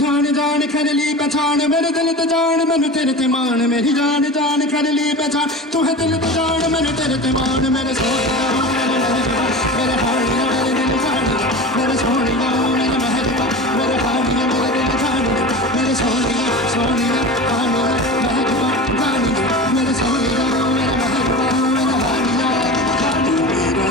ਜਾਣ ਜਾਣ ਕਰ ਲਈ ਪਛਾਣ ਮੇਰੇ ਦਿਲ ਤੇ ਜਾਣ ਮੈਨੂੰ ਤੇਰੇ ਤੇ ਮਾਣ ਮੇਰੀ ਜਾਨ ਜਾਨ ਕਰ ਲਈ ਪਛਾਣ ਤੂੰ ਹੈ ਦਿਲ ਤੇ ਜਾਣ ਮੈਨੂੰ ਤੇਰੇ ਤੇ ਮਾਣ ਮੇਰੇ ਸੋਹਣਾ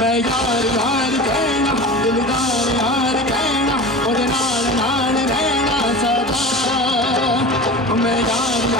मैं यार यार, कहना। दिलदार यार, कहना। और नाल नाल रहना सदा मैं यार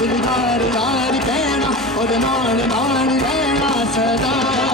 दिलदार यार, कहना। और नाल नाल रहना सदा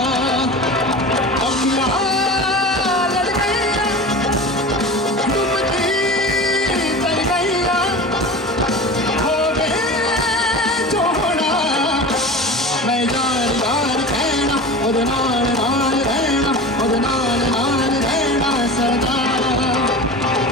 ਉਹਦੇ ਨਾਲ ਨਾਲ ਰਹਿਣਾ ਉਹਦੇ ਨਾਲ ਨਾਲ ਰਹਿਣਾ ਸਦਾ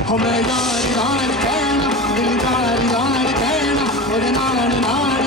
ਹੋ ਮੈਂ ਯਾਰ ਯਾਰ ਕਹਿਣਾ ਦਿਲਦਾਰ ਯਾਰ ਕਹਿਣਾ ਉਹਦੇ ਨਾਲ ਨਾਲ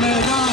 कहना